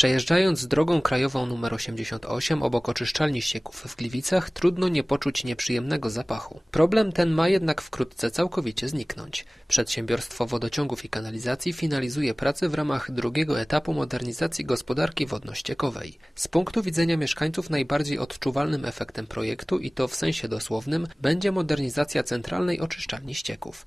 Przejeżdżając drogą krajową nr 88 obok oczyszczalni ścieków w Gliwicach, trudno nie poczuć nieprzyjemnego zapachu. Problem ten ma jednak wkrótce całkowicie zniknąć. Przedsiębiorstwo Wodociągów i Kanalizacji finalizuje pracę w ramach drugiego etapu modernizacji gospodarki wodno-ściekowej. Z punktu widzenia mieszkańców najbardziej odczuwalnym efektem projektu, i to w sensie dosłownym, będzie modernizacja centralnej oczyszczalni ścieków.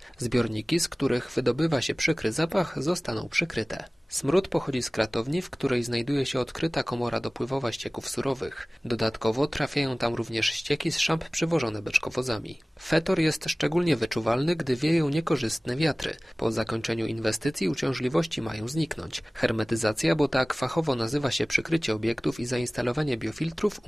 Zbiorniki, z których wydobywa się przykry zapach, zostaną przykryte. Smród pochodzi z kratowni, w której znajduje się odkryta komora dopływowa ścieków surowych. Dodatkowo trafiają tam również ścieki z szamp przywożone beczkowozami. Fetor jest szczególnie wyczuwalny, gdy wieją niekorzystne wiatry. Po zakończeniu inwestycji uciążliwości mają zniknąć. Hermetyzacja, bo tak fachowo nazywa się przykrycie obiektów i zainstalowanie biofiltrów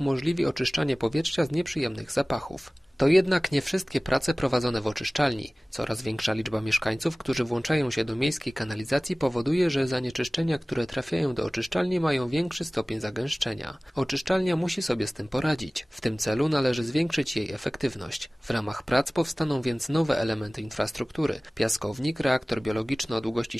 umożliwi oczyszczanie powietrza z nieprzyjemnych zapachów. To jednak nie wszystkie prace prowadzone w oczyszczalni. Coraz większa liczba mieszkańców, którzy włączają się do miejskiej kanalizacji powoduje, że zanieczyszczenia, które trafiają do oczyszczalni mają większy stopień zagęszczenia. Oczyszczalnia musi sobie z tym poradzić. W tym celu należy zwiększyć jej efektywność. W ramach prac powstaną więc nowe elementy infrastruktury. Piaskownik, reaktor biologiczny o długości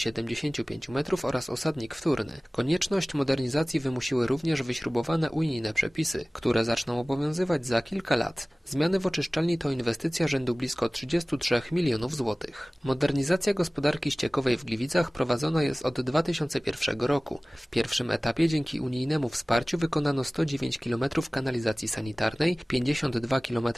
75 metrów oraz osadnik wtórny. Konieczność modernizacji wymusiły również wyśrubowane unijne przepisy, które zaczną obowiązywać za kilka lat. Zmiany w oczyszczalni to inwestycja rzędu blisko 33 milionów złotych. Modernizacja gospodarki ściekowej w Gliwicach prowadzona jest od 2001 roku. W pierwszym etapie dzięki unijnemu wsparciu wykonano 109 km kanalizacji sanitarnej, 52 km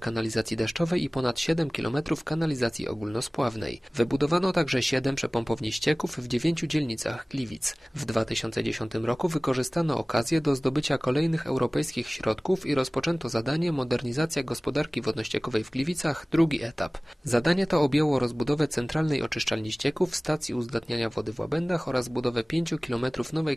kanalizacji deszczowej i ponad 7 km kanalizacji ogólnospławnej. Wybudowano także 7 przepompowni ścieków w 9 dzielnicach Gliwic. W 2010 roku wykorzystano okazję do zdobycia kolejnych europejskich środków i rozpoczęto zadanie modernizacja gospodarki wodno-ściekowej w Gliwicach, drugi etap. Zadanie to objęło rozbudowę centralnej oczyszczalni ścieków, stacji uzdatniania wody w Łabędach oraz budowę 5 km nowej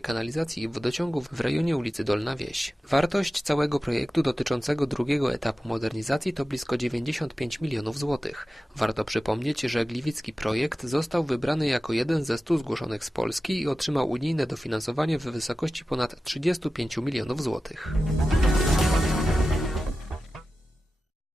kanalizacji i wodociągów w rejonie ulicy Dolna Wieś. Wartość całego projektu dotyczącego drugiego etapu modernizacji to blisko 95 milionów złotych. Warto przypomnieć, że gliwicki projekt został wybrany jako jeden ze 100 zgłoszonych z Polski i otrzymał unijne dofinansowanie w wysokości ponad 35 milionów złotych.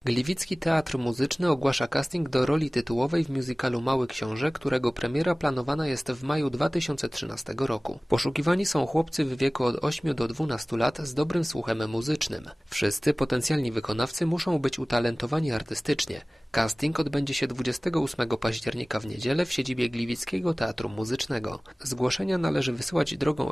Gliwicki Teatr Muzyczny ogłasza casting do roli tytułowej w musicalu Mały Książę, którego premiera planowana jest w maju 2013 roku. Poszukiwani są chłopcy w wieku od 8 do 12 lat z dobrym słuchem muzycznym. Wszyscy potencjalni wykonawcy muszą być utalentowani artystycznie. Casting odbędzie się 28 października w niedzielę w siedzibie Gliwickiego Teatru Muzycznego. Zgłoszenia należy wysyłać drogą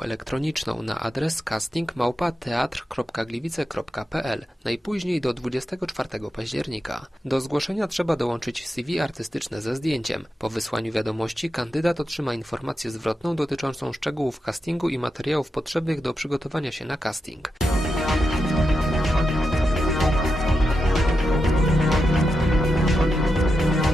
elektroniczną na adres castingmałpateatr.gliwice.pl najpóźniej do 24 października. Do zgłoszenia trzeba dołączyć CV artystyczne ze zdjęciem. Po wysłaniu wiadomości kandydat otrzyma informację zwrotną dotyczącą szczegółów castingu i materiałów potrzebnych do przygotowania się na casting.